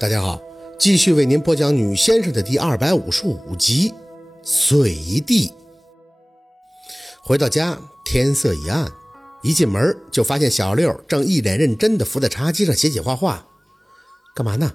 大家好，继续为您播讲《女先生》的第二百五十五集《碎一地》。回到家，天色已暗，一进门就发现小六正一脸认真地伏在茶几上写写画画。干嘛呢？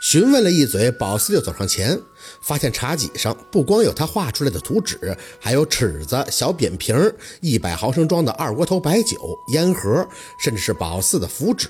询问了一嘴，宝四就走上前，发现茶几上不光有他画出来的图纸，还有尺子、小扁瓶、一百毫升装的二锅头白酒、烟盒，甚至是宝四的符纸。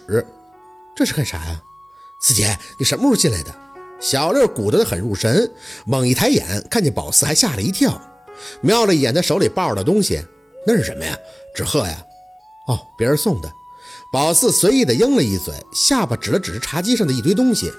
这是干啥呀？四姐，你什么时候进来的？小六鼓捣得很入神，猛一抬眼看见宝四，还吓了一跳，瞄了一眼他手里抱着的东西，那是什么呀？纸鹤呀？哦，别人送的。宝四随意的应了一嘴，下巴指了指茶几上的一堆东西。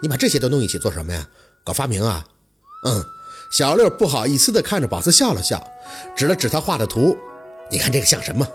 你把这些都弄一起做什么呀？搞发明啊？嗯。小六不好意思的看着宝四笑了笑，指了指他画的图。你看这个像什么？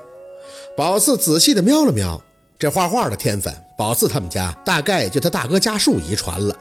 宝四仔细的瞄了瞄，这画画的天分，宝四他们家大概就他大哥家树遗传了。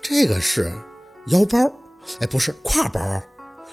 这个是腰包，哎，不是挎包。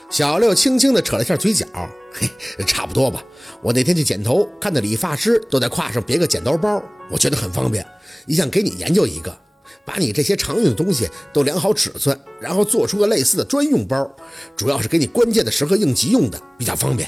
小六轻轻地扯了一下嘴角，嘿，差不多吧。我那天去剪头，看到理发师都在挎上别个剪刀包，我觉得很方便，一想给你研究一个。把你这些常用的东西都量好尺寸，然后做出个类似的专用包，主要是给你关键的时刻应急用的，比较方便。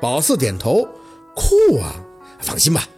宝四点头，酷啊！放心吧。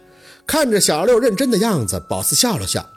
看着小六认真的样子，宝四笑了笑，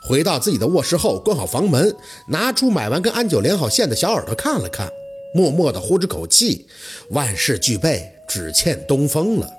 回到自己的卧室后，关好房门，拿出买完跟安九连好线的小耳朵看了看，默默的呼着口气，万事俱备，只欠东风了。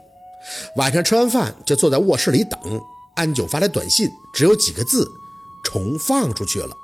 晚上吃完饭就坐在卧室里等安九发来短信，只有几个字。重放出去了，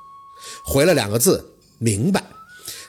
回了两个字，明白。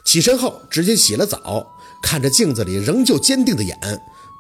起身后直接洗了澡，看着镜子里仍旧坚定的眼，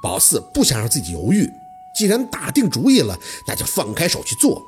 宝四不想让自己犹豫，既然打定主意了，那就放开手去做。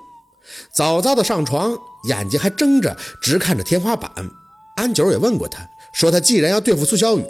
早早的上床，眼睛还睁着，直看着天花板。安九也问过他，说他既然要对付苏小雨，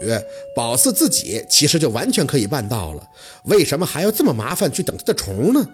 宝四自己其实就完全可以办到了，为什么还要这么麻烦去等他的虫呢？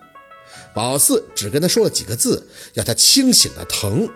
宝四只跟他说了几个字，要他清醒的疼。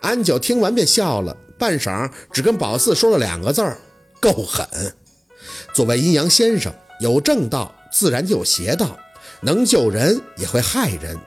安九听完便笑了，半晌只跟宝四说了两个字儿：够狠。作为阴阳先生，有正道自然就有邪道，能救人也会害人。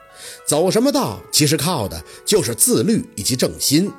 走什么道，其实靠的就是自律以及正心。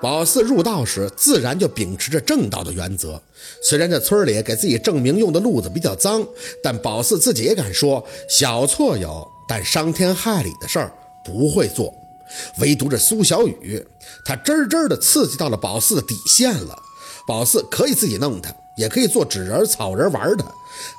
宝四入道时，自然就秉持着正道的原则。虽然在村里给自己证明用的路子比较脏，但宝四自己也敢说，小错有。但伤天害理的事儿不会做，唯独这苏小雨，他真真的刺激到了宝四的底线了。宝四可以自己弄他，也可以做纸人、草人玩的，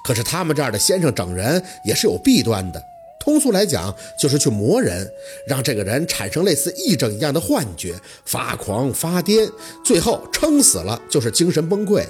可是他们这儿的先生整人也是有弊端的。通俗来讲，就是去磨人，让这个人产生类似癔症一样的幻觉，发狂发癫，最后撑死了就是精神崩溃。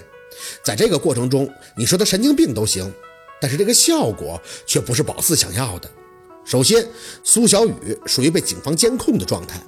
在这个过程中，你说他神经病都行，但是这个效果却不是宝四想要的。首先，苏小雨属于被警方监控的状态，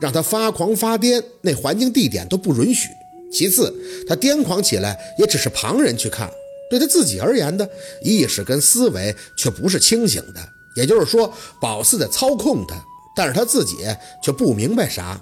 让他发狂发癫，那环境地点都不允许。其次，他癫狂起来也只是旁人去看，对他自己而言的意识跟思维却不是清醒的。也就是说，宝四在操控他，但是他自己却不明白啥。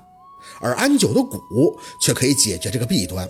而安九的蛊却可以解决这个弊端。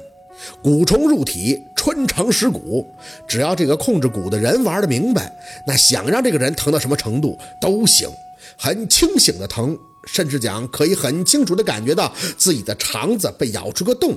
蛊虫入体，穿肠蚀骨。只要这个控制蛊的人玩的明白，那想让这个人疼到什么程度都行。很清醒的疼，甚至讲可以很清楚的感觉到自己的肠子被咬出个洞。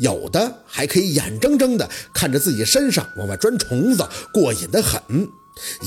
有的还可以眼睁睁的看着自己身上往外钻虫子，过瘾的很。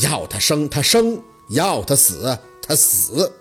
要他生他生，要他死他死。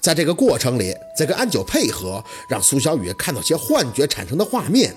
在这个过程里，再跟安九配合，让苏小雨看到些幻觉产生的画面。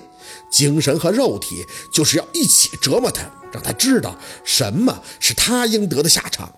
精神和肉体就是要一起折磨他，让他知道什么是他应得的下场。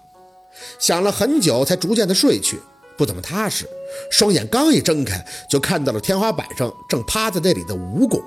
想了很久，才逐渐的睡去，不怎么踏实。双眼刚一睁开，就看到了天花板上正趴在那里的蜈蚣，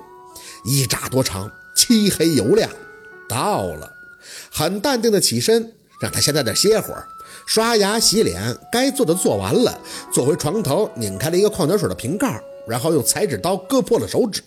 一扎多长，漆黑油亮。到了，很淡定的起身，让他先在这歇会儿，刷牙洗脸，该做的做完了，坐回床头，拧开了一个矿泉水的瓶盖。然后用裁纸刀割破了手指，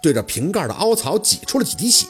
对着瓶盖的凹槽挤出了几滴血。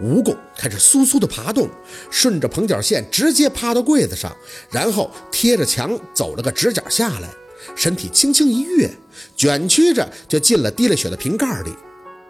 蜈蚣开始酥酥的爬动，顺着棚角线直接趴到柜子上，然后贴着墙走了个直角下来，身体轻轻一跃，卷曲着就进了滴了血的瓶盖里。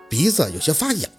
鼻子有些发痒，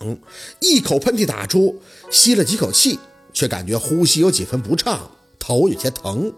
一口喷嚏打出，吸了几口气，却感觉呼吸有几分不畅，头有些疼。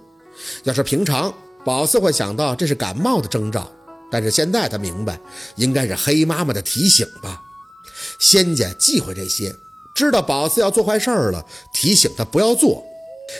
要是平常，宝四会想到这是感冒的征兆。但是现在他明白，应该是黑妈妈的提醒吧。仙家忌讳这些，知道宝四要做坏事了，提醒他不要做。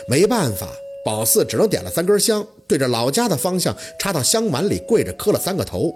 没办法，宝四只能点了三根香，对着老家的方向插到香碗里，跪着磕了三个头。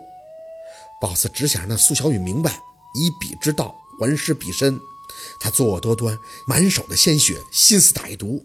宝四只想让苏小雨明白，以彼之道还施彼身。他作恶多端，满手的鲜血，心思歹毒。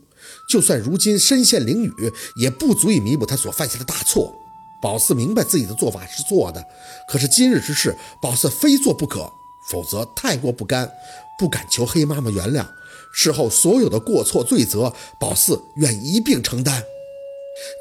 就算如今身陷囹圄，也不足以弥补他所犯下的大错。宝四明白自己的做法是错的，可是今日之事，宝四非做不可，否则太过不甘，不敢求黑妈妈原谅。事后所有的过错罪责，宝四愿一并承担。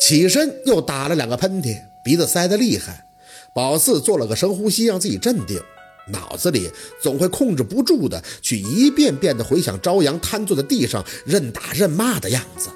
起身又打了两个喷嚏，鼻子塞得厉害。宝四做了个深呼吸，让自己镇定。脑子里总会控制不住的去一遍遍的回想朝阳瘫坐在地上任打任骂的样子。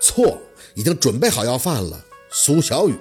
错，已经准备好要犯了。苏小雨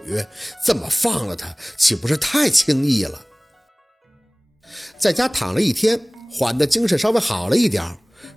这么放了他，岂不是太轻易了？在家躺了一天，缓的精神稍微好了一点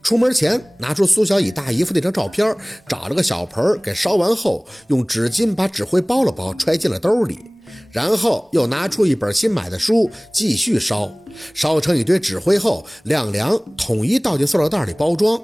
出门前，拿出苏小雨大姨夫那张照片，找了个小盆给烧完后，用纸巾把纸灰包了包，揣进了兜里。然后又拿出一本新买的书，继续烧，烧成一堆纸灰后晾凉，统一倒进塑料袋里包装。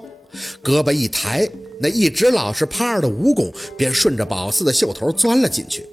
胳膊一抬，那一直老实趴着的蜈蚣便顺着宝四的袖头钻了进去，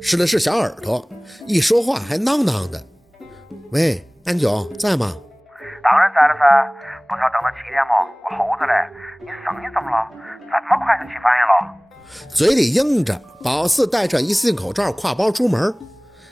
试了试小耳朵，一说话还囔囔的：“喂，安九在吗？”“当然在了噻，不是要等到七点吗？我候着嘞。你声音怎么了？这么快就起反应了？”嘴里应着，宝四戴上一次性口罩，挎包出门。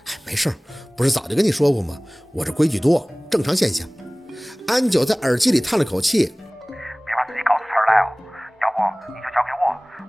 哎，没事儿不是早就跟你说过吗？我这规矩多，正常现象。安九在耳机里叹了口气，别把自己搞出事儿来哦。要不你就交给我，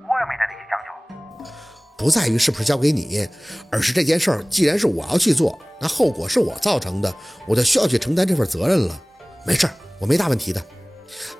我也没得那些讲究。不在于是不是交给你，而是这件事儿既然是我要去做，那后果是我造成的，我就需要去承担这份责任了。没事儿我没大问题的。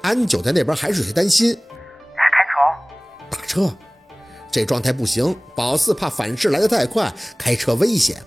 安九在那边还是有些担心。开车？打车。这状态不行，宝四怕反噬来得太快，开车危险。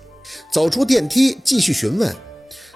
走出电梯，继续询问。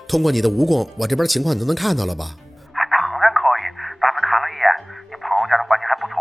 通过你的蜈蚣，我这边情况你都能看到了吧？啊，当然可以。当时看了一眼，你朋友家的环境还不错。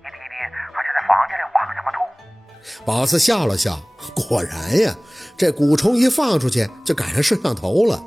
你弟弟好像在房间里画个什么图？宝四笑了笑，果然呀，这蛊虫一放出去就赶上摄像头了。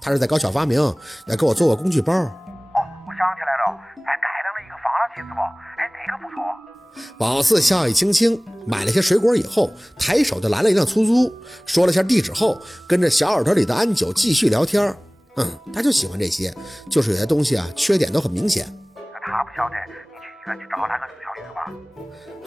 他是在搞小发明，要给我做个工具包。哦，我想起来了，还改良了一个放大器，是不？哎，这个不错。宝四笑意轻轻，买了些水果以后，抬手就拦了一辆出租，说了下地址后，跟着小耳朵里的安九继续聊天。嗯，他就喜欢这些，就是有些东西啊，缺点都很明显。那他不晓得你去医院去找那个苏小雨吧？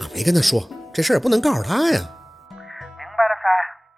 啊，没跟他说，这事儿也不能告诉他呀。明白了噻，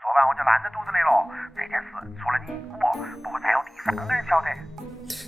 昨晚我就烂在肚子里了。这件事除了你我，不会再有第三个人晓得。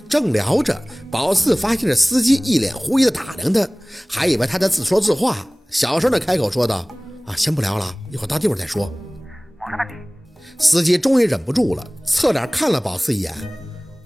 正聊着，宝四发现这司机一脸狐疑的打量他，还以为他在自说自话，小声的开口说道：“啊，先不聊了，一会儿到地方再说。”没问题。司机终于忍不住了，侧脸看了宝四一眼：“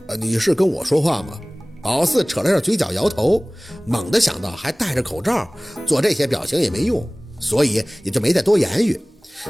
呃，你是跟我说话吗？”宝四扯了下嘴角，摇头，猛地想到还戴着口罩，做这些表情也没用，所以也就没再多言语。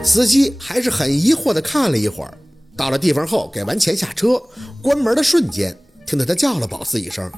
司机还是很疑惑的看了一会儿，到了地方后给完钱下车，关门的瞬间。听到他叫了宝四一声，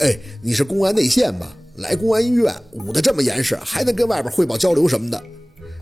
哎，你是公安内线吧？来公安医院，捂得这么严实，还能跟外边汇报交流什么的？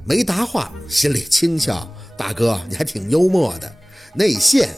没答话，心里轻笑。大哥，你还挺幽默的。内线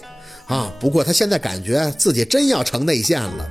啊，不过他现在感觉自己真要成内线了。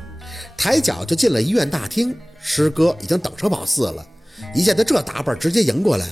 抬脚就进了医院大厅，师哥已经等着宝四了。一见他这打扮，直接迎过来，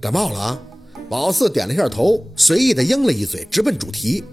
感冒了啊？宝四点了一下头，随意的应了一嘴，直奔主题。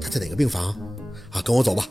他在哪个病房？啊，跟我走吧。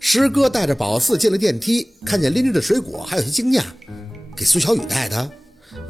师哥带着宝四进了电梯，看见拎着的水果，还有些惊讶。给苏小雨带的？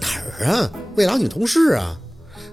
哪儿啊？魏老女同事啊！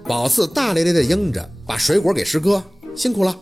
宝四大咧咧的应着，把水果给师哥，辛苦了。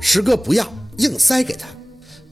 师哥不要，硬塞给他。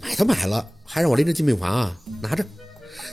买都买了，还让我拎着进病房啊？拿着。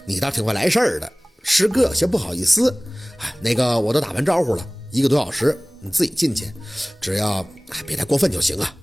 你倒挺会来事儿的。师哥有些不好意思。哎，那个我都打完招呼了，一个多小时，你自己进去，只要别太过分就行啊。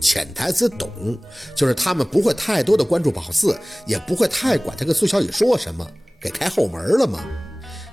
潜台词懂，就是他们不会太多的关注宝四，也不会太管他跟苏小雨说什么，给开后门了吗？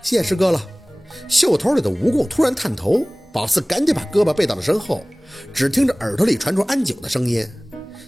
谢谢师哥了。袖头里的蜈蚣突然探头，宝四赶紧把胳膊背到了身后，只听着耳朵里传出安九的声音：“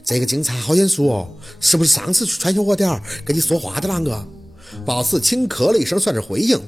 这个警察好严肃哦，是不是上次去传销货店跟你说话的那个？”宝四轻咳了一声，算是回应。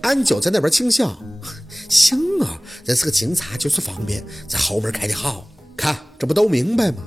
安九在那边轻笑：“ 行啊，这是个警察，就是方便，在后门开的好。看，这不都明白吗？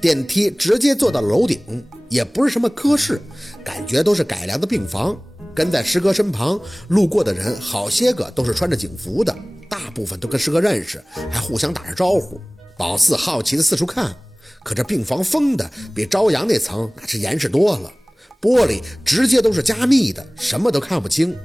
电梯直接坐到了楼顶，也不是什么科室，感觉都是改良的病房。跟在师哥身旁路过的人，好些个都是穿着警服的，大部分都跟师哥认识，还互相打着招呼。宝四好奇的四处看，可这病房封的比朝阳那层那是严实多了，玻璃直接都是加密的，什么都看不清。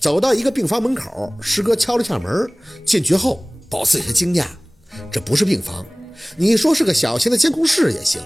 走到一个病房门口，师哥敲了下门，进去后，宝四有些惊讶，这不是病房。你说是个小型的监控室也行，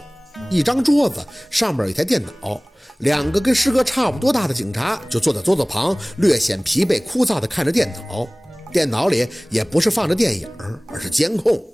一张桌子上面有一台电脑，两个跟师哥差不多大的警察就坐在桌子旁，略显疲惫枯燥的看着电脑。电脑里也不是放着电影，而是监控，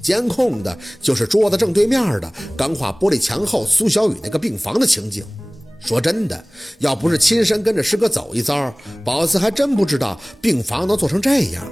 监控的就是桌子正对面的钢化玻璃墙后苏小雨那个病房的情景。说真的，要不是亲身跟着师哥走一遭，宝四还真不知道病房能做成这样。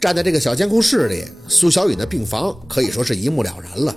站在这个小监控室里，苏小雨的病房可以说是一目了然了。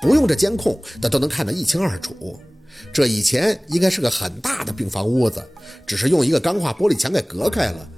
不用这监控，他都能看得一清二楚。这以前应该是个很大的病房屋子，只是用一个钢化玻璃墙给隔开了。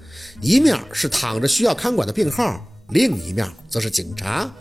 一面是躺着需要看管的病号，另一面则是警察。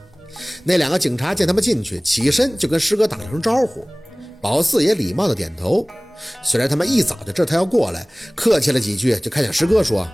那两个警察见他们进去，起身就跟师哥打了声招呼。宝四也礼貌的点头。虽然他们一早就知道他要过来，客气了几句，就看见师哥说。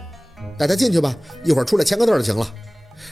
带他进去吧，一会儿出来签个字就行了。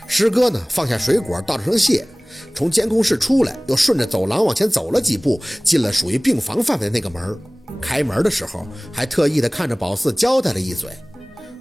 师哥呢，放下水果，道了声谢，从监控室出来，又顺着走廊往前走了几步，进了属于病房范围那个门。开门的时候，还特意的看着宝四交代了一嘴：“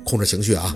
控制情绪啊。”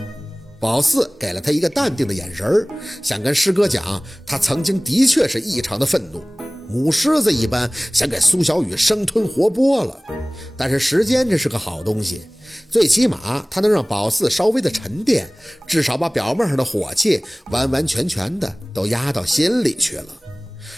宝四给了他一个淡定的眼神儿想跟师哥讲，他曾经的确是异常的愤怒，母狮子一般想给苏小雨生吞活剥了。但是时间这是个好东西。最起码，他能让宝四稍微的沉淀，至少把表面上的火气完完全全的都压到心里去了。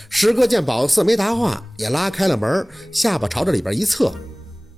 师哥见宝四没答话，也拉开了门，下巴朝着里边一侧：“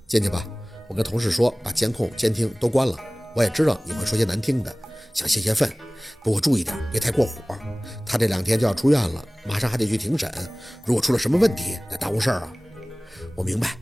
进去吧，我跟同事说，把监控、监听都关了。我也知道你会说些难听的，想泄泄愤，不过注意点，别太过火。他这两天就要出院了，马上还得去庭审，如果出了什么问题，那耽误事儿啊。我明白。”